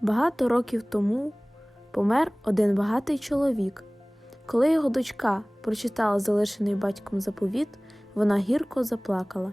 Багато років тому помер один багатий чоловік. Коли його дочка прочитала залишений батьком заповіт, вона гірко заплакала.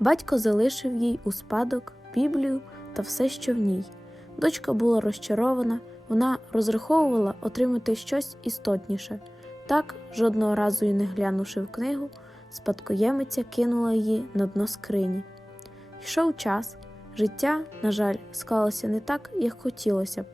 Батько залишив їй у спадок Біблію та все, що в ній. Дочка була розчарована, вона розраховувала отримати щось істотніше. Так, жодного разу й не глянувши в книгу, спадкоємиця кинула її на дно скрині. Йшов час, життя, на жаль, склалося не так, як хотілося б.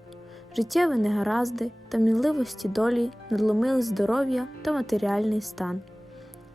Життєві негаразди та мінливості долі надломили здоров'я та матеріальний стан.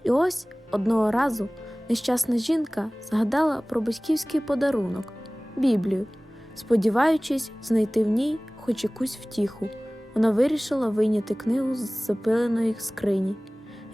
І ось одного разу нещасна жінка згадала про батьківський подарунок Біблію, сподіваючись знайти в ній хоч якусь втіху. Вона вирішила вийняти книгу з запиленої скрині.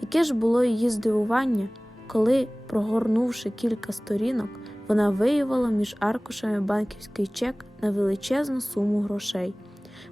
Яке ж було її здивування, коли, прогорнувши кілька сторінок, вона виявила між аркушами банківський чек на величезну суму грошей.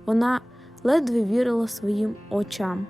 Вона ледве вірила своїм очам.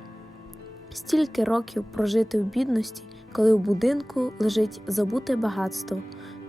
Стільки років прожити в бідності, коли в будинку лежить забуте багатство.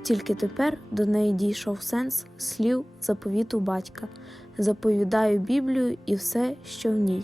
Тільки тепер до неї дійшов сенс слів заповіту батька заповідаю Біблію і все, що в ній.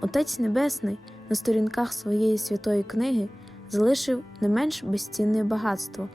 Отець Небесний на сторінках своєї святої книги залишив не менш безцінне багатство.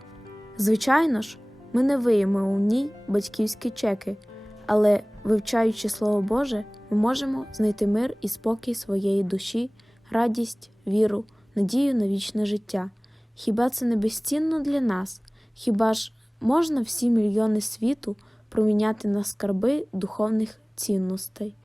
Звичайно ж, ми не виємо у ній батьківські чеки, але, вивчаючи Слово Боже, ми можемо знайти мир і спокій своєї душі, радість, віру, надію на вічне життя. Хіба це не безцінно для нас? Хіба ж можна всі мільйони світу проміняти на скарби духовних цінностей?